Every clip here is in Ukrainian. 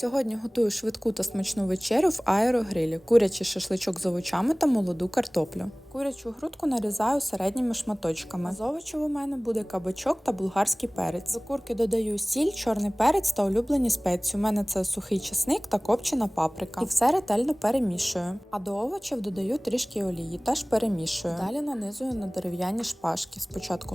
Сьогодні готую швидку та смачну вечерю в аерогрилі, курячий шашличок з овочами та молоду картоплю. Курячу грудку нарізаю середніми шматочками. З овочів у мене буде кабачок та болгарський перець. До курки додаю сіль, чорний перець та улюблені спеції. У мене це сухий чесник та копчена паприка. І все ретельно перемішую. А до овочів додаю трішки олії, теж перемішую. Далі нанизую на дерев'яні шпажки. Спочатку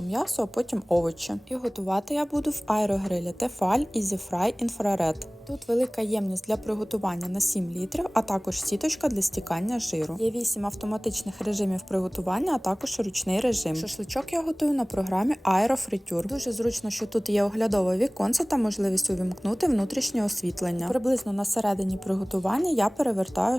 м'ясо, а потім овочі. І готувати я буду в аерогрилі Tefal Easy Fry Infrared. Тут велика ємність для приготування на 7 літрів, а також сіточка для стікання жиру. Є 8 автоматичних режимів приготування, а також ручний режим. Шашличок я готую на програмі Aerofriture. Дуже зручно, що тут є оглядове віконце та можливість увімкнути внутрішнє освітлення. Приблизно на середині приготування я перевертаю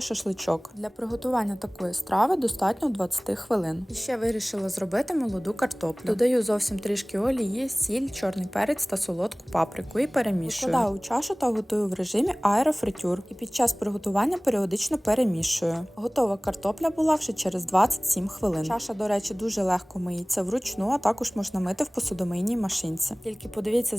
шашличок. Для приготування такої страви достатньо 20 хвилин. І ще вирішила зробити молоду картоплю. Додаю зовсім трішки олії, сіль, чорний перець та солодку паприку і перемішую. Викладаю у чашу та готую в режимі аерофритюр. І під час приготування періодично перемішую. Готова картопля була вже через 27 хвилин. Чаша, до речі, дуже легко миється вручну, а також можна мити в посудомийній машинці. Тільки подивіться,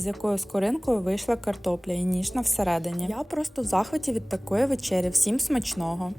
з якою скоринкою вийшла картопля і ніжна всередині. Я просто в захваті від такої вечері. Всім смачного!